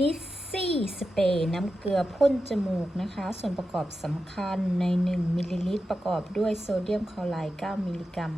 นิสซี่สเปรย์น้ำเกลือพ่นจมูกนะคะ ส่วนประกอบสำคัญใน 1 มิลลิลิตร ประกอบด้วยโซเดียมคลอไรด์ 9 มิลลิกรัม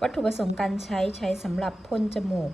วัตถุประสงค์การใช้ใช้สำหรับพ่นจมูก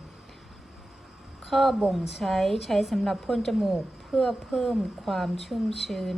ข้อบ่งใช้ใช้สำหรับพ่นจมูกเพื่อเพิ่มความชุ่มชื้น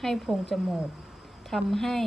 ให้โพรงจมูกทำให้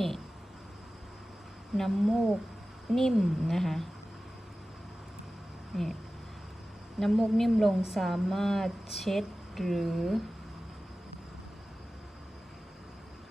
น้ำมูกนิ่มนะคะนี่น้ำมูกนิ่มลงสามารถเช็ด หรือ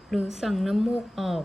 หรือสั่งน้ำมูกออก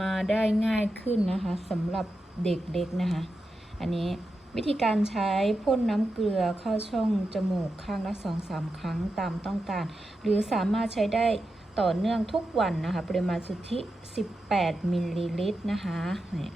มาได้ง่ายขึ้นนะคะสำหรับเด็กๆนนะคะ อันนี้วิธีการใช้พ่นน้ำเกลือเข้าช่องจมูกข้างละสองสามครั้งตามต้องการ หรือสามารถใช้ได้ต่อเนื่องทุกวันนะคะ ปริมาณสุทธิ 18 มิลลิลิตรนะคะเนี่ย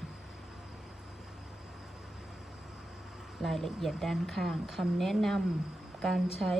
รายละเอียดด้านข้างคำแนะนำการใช้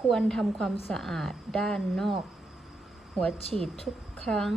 ควรทำความสะอาดด้านนอก หัวฉีดทุกครั้ง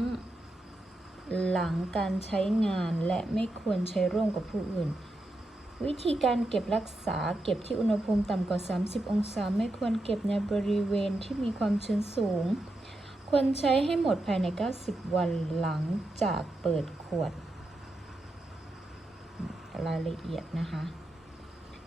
หลังการใช้งานและไม่ควรใช้ร่วมกับผู้อื่น วิธีการเก็บรักษาเก็บที่อุณหภูมิต่ำกว่า 30 องศา ไม่ควรเก็บในบริเวณที่มีความชื้นสูง ควรใช้ให้หมดภายใน 90 วันหลังจากเปิดขวด รายละเอียดนะคะ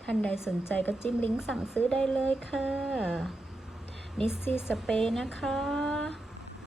ท่านใดสนใจก็จิ้มลิงก์สั่งซื้อได้เลยค่ะ นิสซี่สเปย์นะคะ